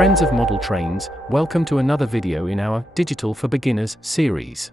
Friends of model trains, welcome to another video in our Digital for Beginners series.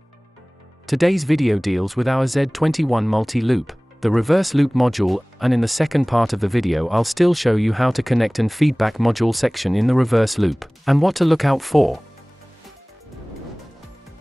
Today's video deals with our Z21 multi-loop, the reverse loop module, and in the second part of the video I'll still show you how to connect and feedback module section in the reverse loop, and what to look out for.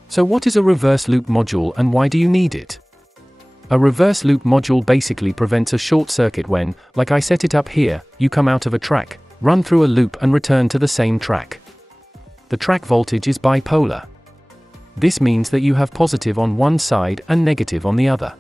So what is a reverse loop module and why do you need it? A reverse loop module basically prevents a short circuit when, like I set it up here, you come out of a track, run through a loop and return to the same track. The track voltage is bipolar. This means that you have positive on one side and negative on the other.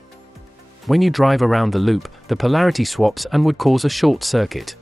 When you drive around the loop, the polarity swaps and would cause a short circuit.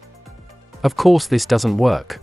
Of course this doesn't work.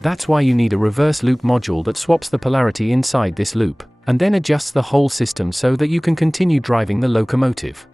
That's why you need a reverse loop module that swaps the polarity inside this loop, and then adjusts the whole system so that you can continue driving the locomotive.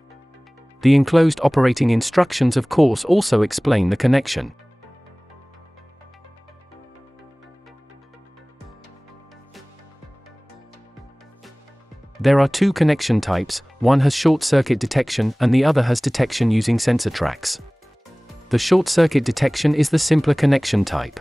The enclosed operating instructions of course also explain the connection. There are two connection types, one has short circuit detection and the other has detection using sensor tracks. The short circuit detection is the simpler connection type.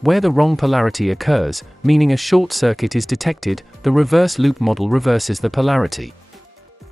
Where the wrong polarity occurs, meaning a short circuit is detected, the reverse loop model reverses the polarity.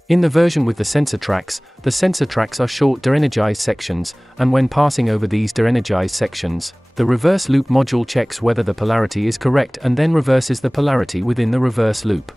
In the version with the sensor tracks, the sensor tracks are short de-energized sections, and when passing over these de-energized sections, the reverse loop module checks whether the polarity is correct and then reverses the polarity within the reverse loop.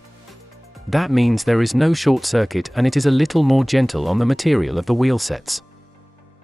That means there is no short circuit and it is a little more gentle on the material of the wheel sets.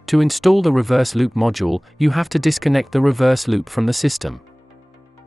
To install the reverse loop module, you have to disconnect the reverse loop from the system.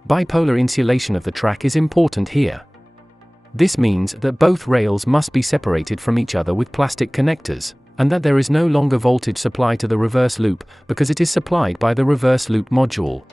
Bipolar insulation of the track is important here. This means that both rails must be separated from each other with plastic connectors, and that there is no longer voltage supply to the reverse loop, because it is supplied by the reverse loop module.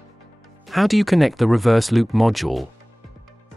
How do you connect the reverse loop module?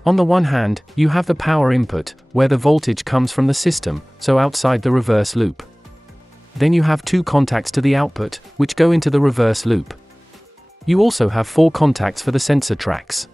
On the one hand, you have the power input, where the voltage comes from the system, so outside the reverse loop. Then you have two contacts to the output, which go into the reverse loop. You also have four contacts for the sensor tracks.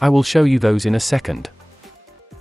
I will show you those in a second.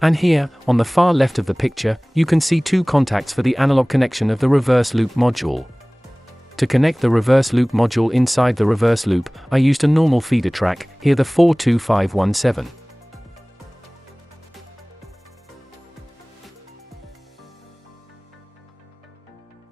And here, on the far left of the picture, you can see two contacts for the analog connection of the reverse loop module. To connect the reverse loop module inside the reverse loop, I used a normal feeder track, here the 42517.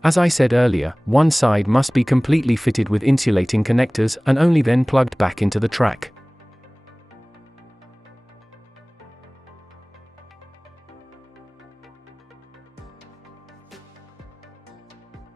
As I said earlier, one side must be completely fitted with insulating connectors and only then plugged back into the track.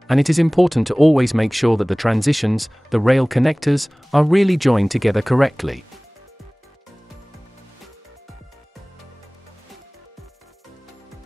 And it is important to always make sure that the transitions, the rail connectors, are really joined together correctly.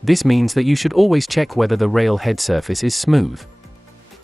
This means that you should always check whether the rail head surface is smooth.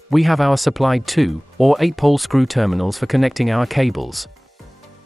We have our supplied 2 or 8 pole screw terminals for connecting our cables.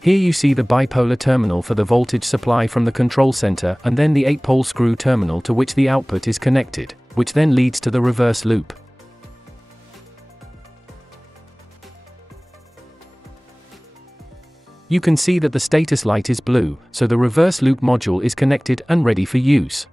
Here you see the bipolar terminal for the voltage supply from the control center and then the 8 pole screw terminal to which the output is connected, which then leads to the reverse loop. You can see that the status light is blue, so the reverse loop module is connected and ready for use.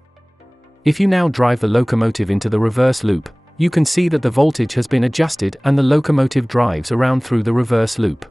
If you now drive the locomotive into the reverse loop, you can see that the voltage has been adjusted and the locomotive drives around through the reverse loop.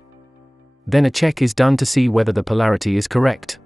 Then a check is done to see whether the polarity is correct.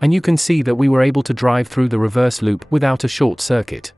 And you can see that we were able to drive through the reverse loop without a short circuit.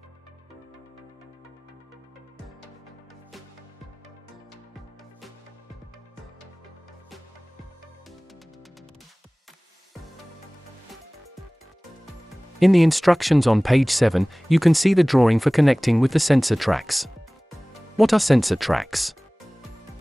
In the instructions on page 7, you can see the drawing for connecting with the sensor tracks. What are sensor tracks?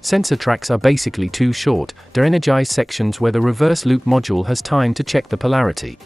Sensor tracks are basically two short, de-energized sections where the reverse loop module has time to check the polarity.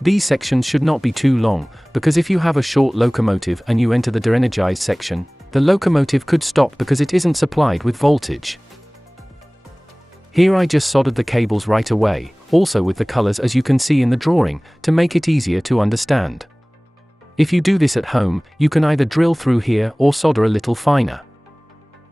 These sections should not be too long, because if you have a short locomotive and you enter the de-energized section, the locomotive could stop because it isn't supplied with voltage. Here I just soldered the cables right away, also with the colors as you can see in the drawing, to make it easier to understand. If you do this at home, you can either drill through here or solder a little finer.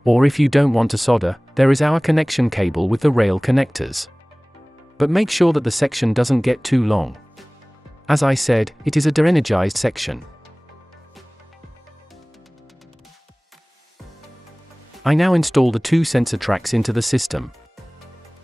Or if you don't want to solder, there is our connection cable with the rail connectors. But make sure that the section doesn't get too long. As I said, it is a de-energized section. I now install the two sensor tracks into the system.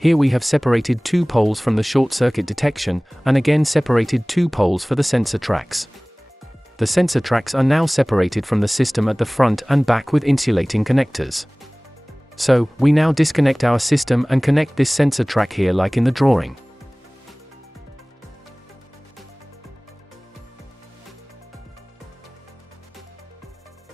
Here we have separated two poles from the short circuit detection, and again separated two poles for the sensor tracks. The sensor tracks are now separated from the system at the front and back with insulating connectors. So, we now disconnect our system and connect this sensor track here like in the drawing.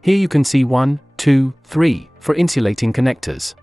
Here you can see 1, 2, 3, four insulating connectors.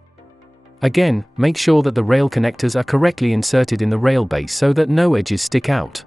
Again, make sure that the rail connectors are correctly inserted in the rail base so that no edges stick out.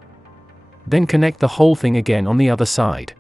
Then connect the whole thing again on the other side.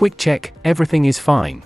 Quick check, everything is fine.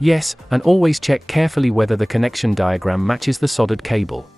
Yes, and always check carefully whether the connection diagram matches the soldered cable.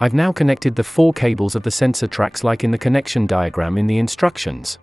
I've now connected the four cables of the sensor tracks like in the connection diagram in the instructions.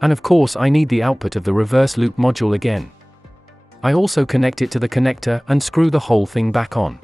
And of course I need the output of the reverse loop module again. I also connect it to the connector and screw the whole thing back on.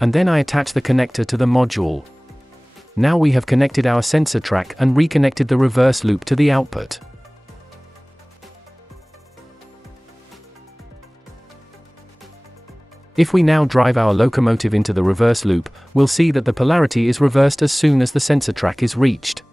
And then I attach the connector to the module. Now we have connected our sensor track and reconnected the reverse loop to the output. If we now drive our locomotive into the reverse loop, we'll see that the polarity is reversed as soon as the sensor track is reached.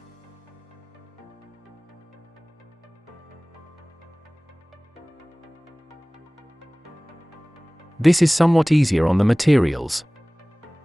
This is somewhat easier on the materials.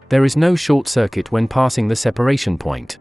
There is no short circuit when passing the separation point.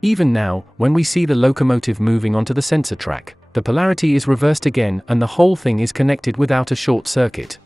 Even now, when we see the locomotive moving onto the sensor track, the polarity is reversed again and the whole thing is connected without a short circuit.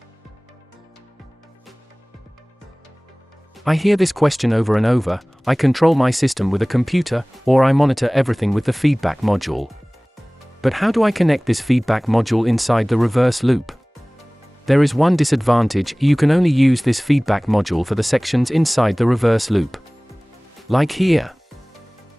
I hear this question over and over, I control my system with a computer, or I monitor everything with the feedback module. But how do I connect this feedback module inside the reverse loop? There is one disadvantage, you can only use this feedback module for the sections inside the reverse loop. Like here.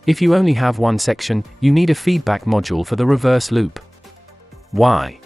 If you only have one section, you need a feedback module for the reverse loop. Why?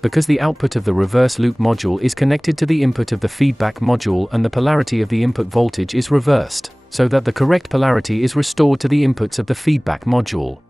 Because the output of the reverse loop module is connected to the input of the feedback module and the polarity of the input voltage is reversed, so that the correct polarity is restored to the inputs of the feedback module.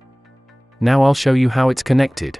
Now I'll show you how it's connected.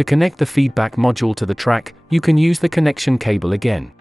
To connect the feedback module to the track, you can use the connection cable again.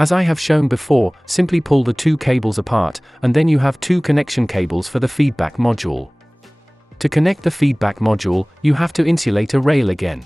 As I have shown before, simply pull the two cables apart, and then you have two connection cables for the feedback module. To connect the feedback module, you have to insulate a rail again.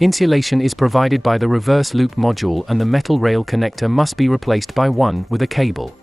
Insulation is provided by the reverse loop module and the metal rail connector must be replaced by one with a cable.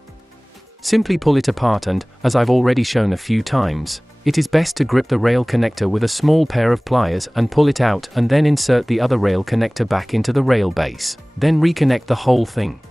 Simply pull it apart and, as I've already shown a few times, it is best to grip the rail connector with a small pair of pliers and pull it out and then insert the other rail connector back into the rail base. Then reconnect the whole thing.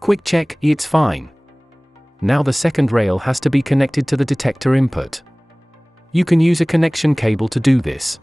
Quick check, it's fine. Now the second rail has to be connected to the detector input. You can use a connection cable to do this.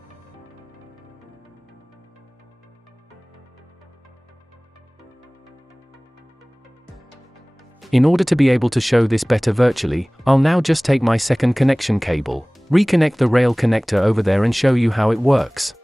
In order to be able to show this better virtually, I'll now just take my second connection cable, reconnect the rail connector over there and show you how it works.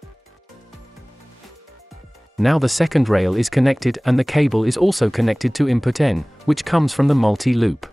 Now the second rail is connected and the cable is also connected to input N, which comes from the multi-loop.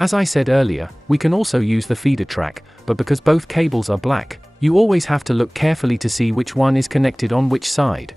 As I said earlier, we can also use the feeder track, but because both cables are black, you always have to look carefully to see which one is connected on which side.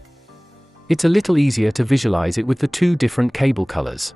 It's a little easier to visualize it with the two different cable colors.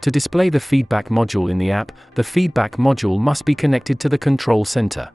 To display the feedback module in the app, the feedback module must be connected to the control center.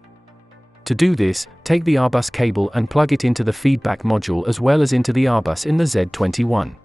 To do this, take the RBus cable and plug it into the feedback module as well as into the RBus in the Z21.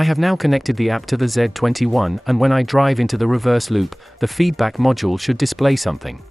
I have now connected the app to the Z21 and when I drive into the reverse loop, the feedback module should display something.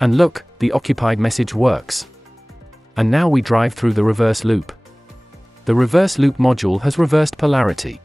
And look, the occupied message works. And now we drive through the reverse loop. The reverse loop module has reversed polarity.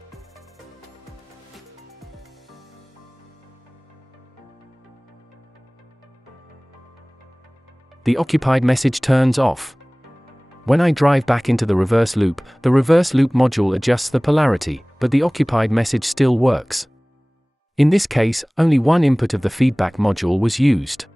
The occupied message turns off. When I drive back into the reverse loop, the reverse loop module adjusts the polarity, but the occupied message still works. In this case, only one input of the feedback module was used.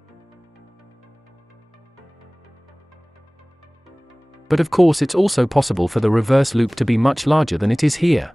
But of course it's also possible for the reverse loop to be much larger than it is here.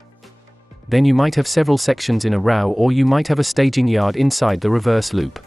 Then you might have several sections in a row or you might have a staging yard inside the reverse loop.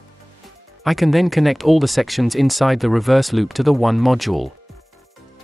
I can then connect all the sections inside the reverse loop to the one module.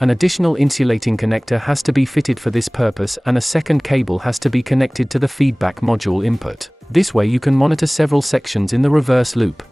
An additional insulating connector has to be fitted for this purpose and a second cable has to be connected to the feedback module input. This way you can monitor several sections in the reverse loop.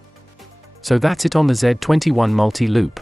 So that's it on the Z21 multi-loop.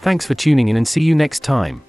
Thanks for tuning in and see you next time.